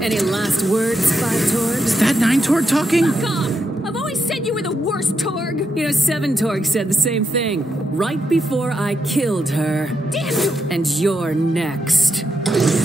Any last words, Five Torg? Is that Nine Torg talking? Fuck off! I've always said you were the worst, Torg! You know, Seven Torg said the same thing. Right before I killed her. Damn you! And you're next.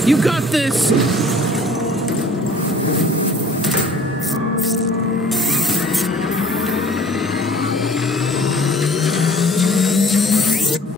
You got this!